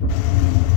you